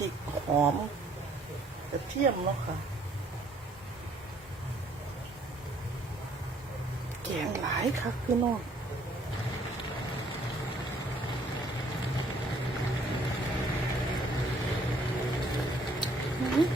ริกหอมกระเทียมเนาะค่ะ แกงหลายค่ะพี่น้อง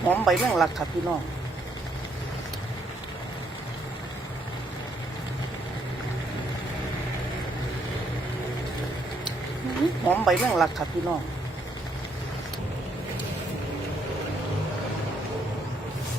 หอมใบแมงลักค่ะพี่น้องหอมใบแมงลักค่ะพี่น้อง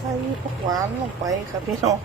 ส่ผักหวานลงไปค่ะพี่น้อง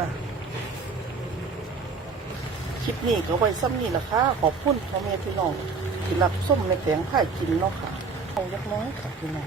นะคลิปนี้ก็ไว้ซ้ำนี่แหละคะ ขอบคุณพ่อแม่พี่น้องที่รับส้มในแกงไผ่กินเนาะค่ะเอายักน้อยค่ะพี่น้อง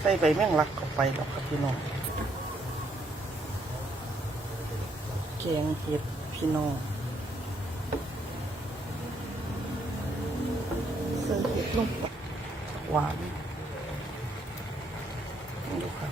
ใส่ใบแมงลักเข้าไปแล้วค่ะพี่น้องแกงเห็ดพี่น้องใส่เห็ดลงไปหวาน ดูค่ะ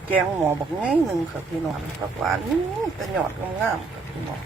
แกงหมอบอกง่ายหนึ่งค่ะพี่น้องผักหวานนี่แต่หยอดงามๆค่ะพี่น้อง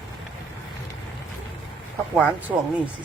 ผักหวานช่วงนี้สิ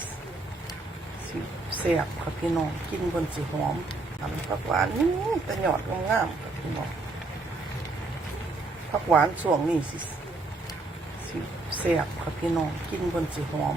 สิแซ่บค่ะพี่น้องกินบนสีหอมอันผักหวานนี่แต่หยอดงามๆค่ะพี่น้องผักหวานช่วงนี้สิสิแซ่บค่ะพี่น้องกินบนสีหอม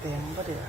แตงก็เดือ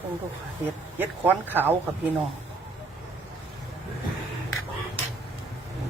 ต้องดูค่ะเห็ดเห็ดขอนขาวค่ะพี่น้อง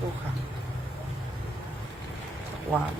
ดูค่ะห วาน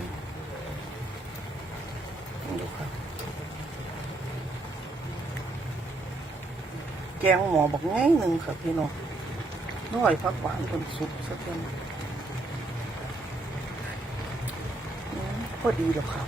ดูค่ะ แกงหมอบอกง่ายหนึ่งค่ะพี่น้องน้อยพักหวานคนสุกสักเท่านั้นอืมพอดีแล้วค่ะ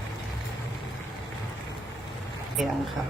แกงค่ะ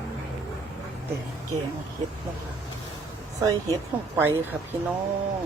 แต่งแกงเห็ดนะคะใส่เห็ดลงไปค่ะพี่น้อง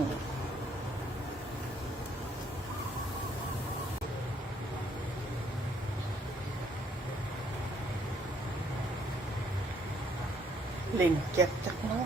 เล่นแก๊กจักน้อย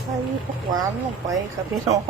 ใส่ผักหวานลงไปค่ะพี่น้อง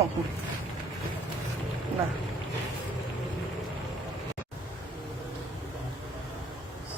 นะ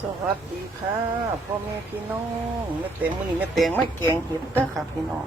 สวัสดีค่ะพ่อแม่พี่น้องแม่แตงมื้อนี้แม่แตงไม่แกงเห็ดเด้อค่ะพี่น้อง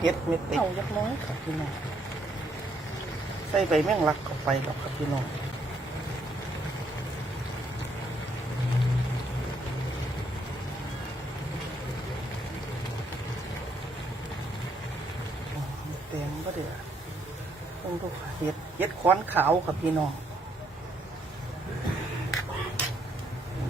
เห็ดแม่แตงเอายักน้อยค่ะพี่น้องใส่ใบแมงลักเข้าไปแล้วค่ะพี่น้องอ๋อแม่แตงบ่ เดือต้องดูค่ะเห็ดเห็ดขอนขาวค่ะพี่น้อง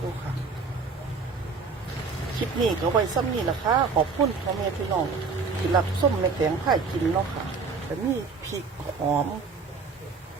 ดูค่ะคลิปนี้ก็ไว้ซ้ำนี่แหละค่ะขอบคุณพ่อแม่พี่น้องที่รับส้มในแกงไผ่กินเนาะค่ะแต่มีพริกหอม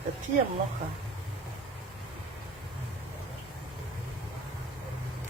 กระเทียมเนาะค่ะ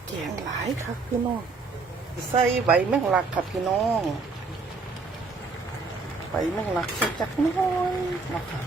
แกงหลายค่ะพี่น้อง ใส่ใบแมงลักค่ะพี่น้อง ใบแมงลักใส่จักน้อยเนาะค่ะ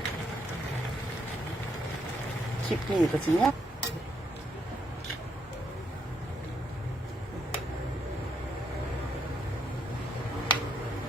คลิปนี้ก็สิเนี้ย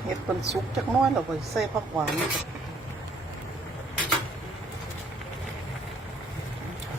เห็ดเป็นสุกจักน้อยเราก็ใส่ผักหวาน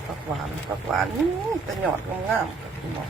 ผักหวานผักหวานนี่แต่หยอดงามๆครับพี่น้อง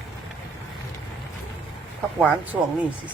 ผักหวานช่วงนี้สิ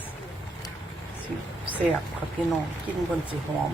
สิ แซ่บครับพี่น้องกินบนสีหอม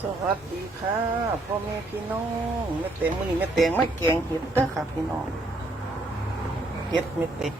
สวัสดีค่ะพ่อแม่พี่น้องแม่แตงมื้อนี้แม่แตงไม่แกงเห็ดเด้อค่ะ พี่น้องเห็ดแม่แตง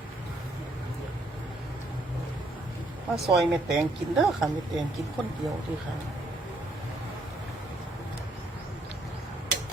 มาซอยเม็ดแตงกินเด้อค่ะเม็ดแตงกินคนเดียวดีค่ะ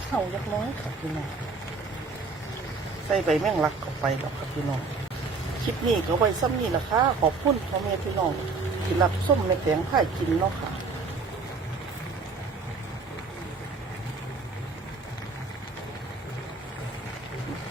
เข้ายักน้อยค่ะพี่น้องใส่ใบแมงลักเข้าไปแล้วค่ะพี่น้อง คลิปนี้ก็ไว้ซ้ำนี่แหละค่ะ ขอบคุณพ่อแม่พี่น้องที่รับส้มเม็ดแตงไผ่กินเนาะค่ะ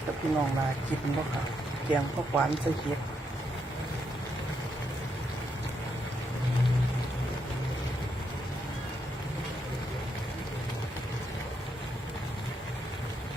ถ้าพี่น้องมากินเนาะค่ะแกงผักหวานใส่เห็ด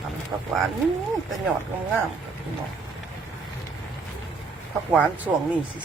ทำผักหวานนี่แต่หยอดงามๆครับพี่น้อง ผักหวานช่วงนี้สิ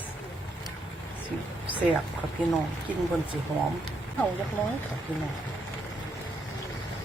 สิแซ่บครับพี่น้องกินบนสีหอมเอายักน้อยครับพี่น้อง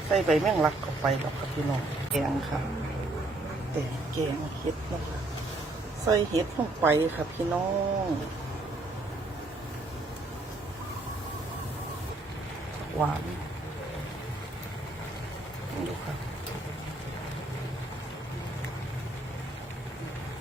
ส่ใบแมงลักเข้าไปแล้วครับพี่น้องแกงค่ะแกงแกงเห็ดเนาะคะใส่เห็ดลงไปครับพี่น้องหวานดูครับ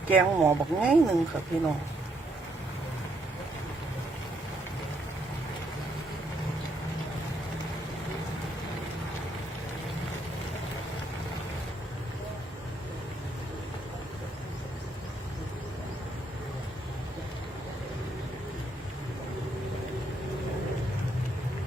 แกงหมอบอกง่ายหนึ่งครับพี่น้อง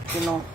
พี่น้อง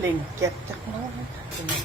เล่นแก๊กจักน้อยค่ะพี่น้อง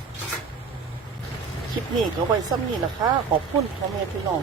คลิปนี้ก็ไว้ซ้ำนี่ละค่ะ ขอบคุณพ่อแม่พี่น้อง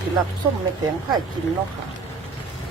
ที่รับส้มในแกงไผ่กินเนาะค่ะ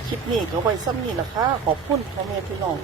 คลิปนี้ก็ไว้ซ้ำนี่ละค่ะ ขอบคุณพ่อแม่พี่น้อง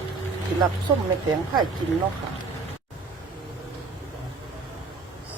ที่รับส้มในแกงไผ่กินเนาะค่ะ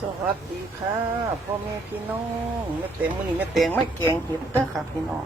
สวัสดีค่ะพ่อแม่พี่น้องแม่แตงมือนี้แม่แตงไม่แกงเห็ดเด้อค่ะ พี่น้อง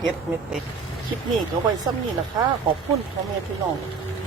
เห็ดแม่แตงคลิปนี้ก็ไว้ซ้ำนี่ละค่ะ ขอบคุณพ่อแม่พี่น้อง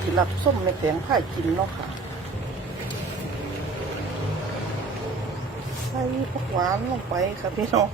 ที่รับส้มแม่แตงพายกินเนาะค่ะใส่ผักหวานลงไปค่ะพี่น้อง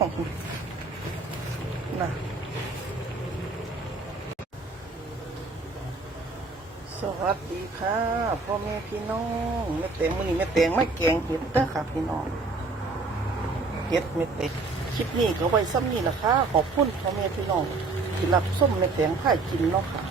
นะสวัสดีค่ะพ่อแม่พี่น้องแม่แตงมือนี้แม่แตงไม่แกงเห็ดเด้อค่ะพี่น้องเห็ดแม่แตงคลิปนี้ก็ไว้ซ้ำนี่แหละค่ะขอบคุณพ่อแม่พี่น้องที่รับส้มแม่แตงพายกินเนาะค่ะ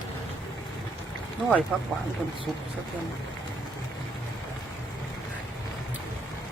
น้อยผักหวานคนสุกสักเที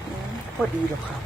อืมพอดีแล้วครับ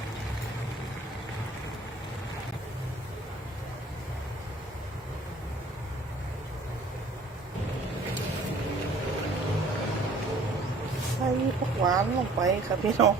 ใส่ผักหวานลงไปครับพี่น้อง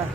นะ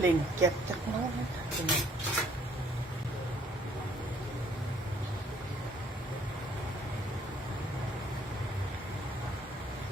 เล่นแก็บจักน้อยครับพี่น้อง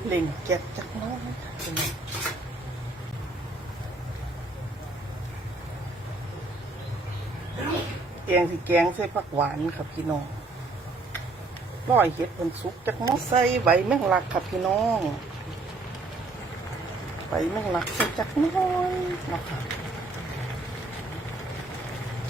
เล่นแก็บจักน้อยครับพี่น้องแกงที่แกงใส่ผักหวานครับพี่น้องร้อยเห็ดเป็นสุกจักน้อยใส่ใบแมงลักครับพี่น้องใบแมงลักใส่จักน้อยนะค่ะ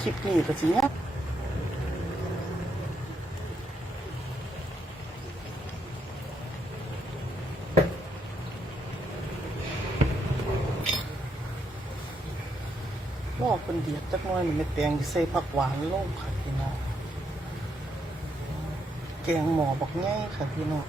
คลิปนี้ก็สิเนี้ยรอคนเดียดจักน้อยนี่ไม่แตงใส่ผักหวานลงค่ะพี่น้องแกงหมอบอกง่ายค่ะพี่น้อง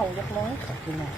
เอายักน้อยค่ะพี่น้อง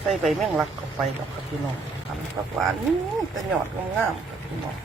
ใส่ใบแมงลักเข้าไปแล้วค่ะพี่น้องทำผักหวานนี่แต่หยอดงามๆค่ะพี่น้อง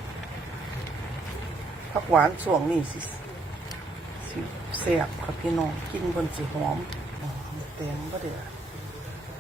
ผักหวานส่วงนี่สิสิแซ่บค่ะพี่น้องกินบนสีหอมแตงก็เดือด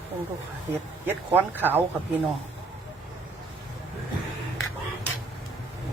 ต้องดูค่ะเห็ดเห็ดขอนขาวค่ะพี่น้อง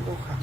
ดูค่ะ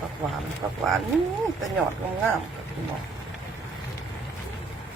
ผัก หวานผักหวานนี่แต่หยอดงามๆครับพี่น้อง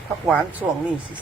ผักหวานส่วงนี่สิ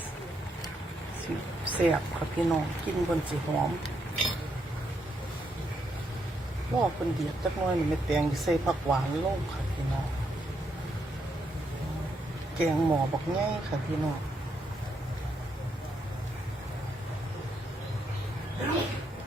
สิแซ่บครับพี่น้องกินบนสีหอมรอคนเดียดจักน้อยนี่ไม่แตงใส่ผักหวานลงครับพี่น้องแกงหมอบอกง่ายค่ะพี่น้อง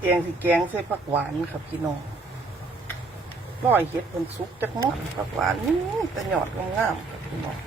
แกงที่แกงใส่ผักหวานครับพี่น้อง ร้อยเห็ดเป็นสุกจักน้อยผักหวานนี่แต่หยอดงามๆครับพี่น้อง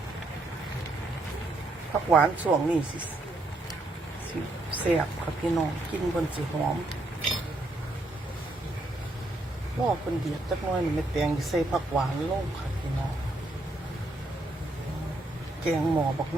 ผักหวานส่วงนี่สิสิแซ่บครับพี่น้องกินบนสีหอมรอคนเดียดจักน้อยนี่ไม่แตงใส่ผักหวานลงครับพี่น้องแกงหมอบอก